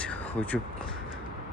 Хочу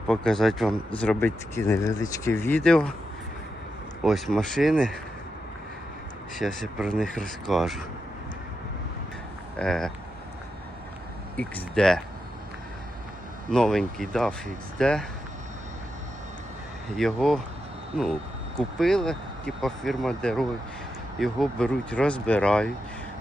показати вам, зробити таке невеличке відео. Ось машини. Зараз я про них розкажу. Е, XD. Новенький DAF XD. Його ну, купили, типа фірма Дерой. Його беруть, розбирають.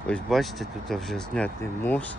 Ось бачите, тут вже знятий мост.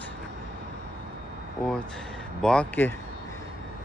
От, баки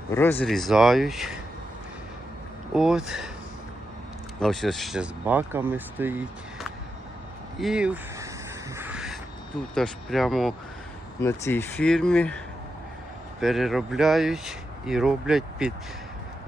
розрізають. От. Ось ще з баками стоїть. І тут аж прямо на цій фірмі переробляють і роблять під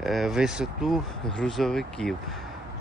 е, висоту грузовиків.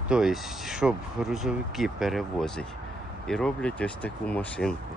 Тобто, щоб грузовики перевозить. І роблять ось таку машинку.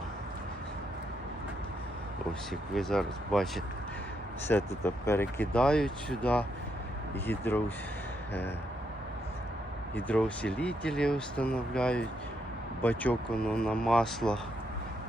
Ось як ви зараз бачите, все тут перекидають сюди, гідро, е, встановляють, бачок воно на масло,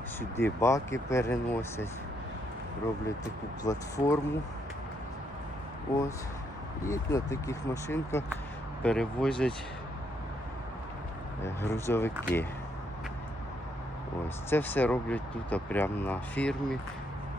сюди баки переносять, роблять таку платформу. От. І на таких машинках перевозять е, грузовики. Ось це все роблять тут прямо на фірмі.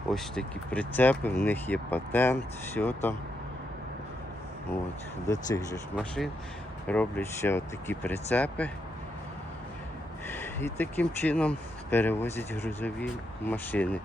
Ось такі прицепи, в них є патент, все там. От, до цих же ж машин роблять ще от такі прицепи. І таким чином перевозять грузові машини.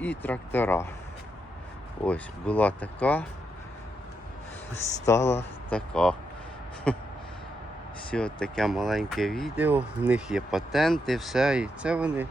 І трактора. Ось була така, стала така. Все таке маленьке відео, в них є патенти, все, і це вони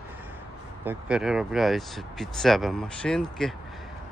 так переробляються під себе машинки.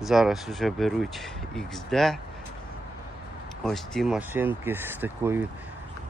Зараз вже беруть XD. Ось ті машинки з такою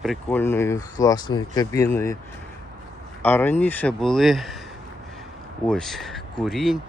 прикольною класною кабіною. А раніше були ось курінь.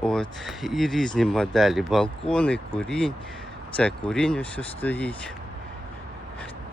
От, і різні моделі, балкони, курінь. Це курінь ось стоїть.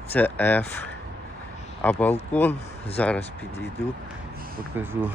Це F. А балкон, зараз підійду, покажу,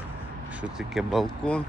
що таке балкон.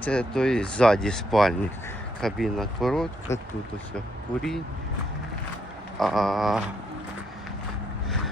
Це той ззаді спальник. Кабіна коротка, тут ось курінь. А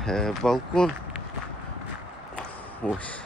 е, балкон. Ось.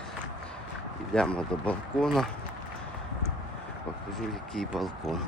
Йдемо до балкона. Покажу який балкон.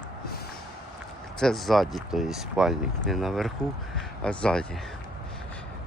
Це ззаді, той спальник, не наверху, а ззаді.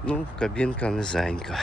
Ну, кабінка низенька.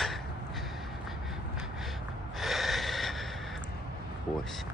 Ось.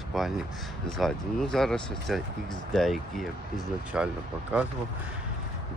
Спальник ззаді. Ну зараз оце XD, який я ізначально показував,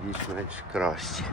більш-менш кращі.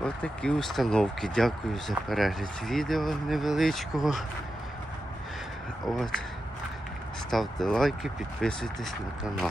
Ось такі установки. Дякую за перегляд відео невеличкого. От. Ставте лайки, підписуйтесь на канал.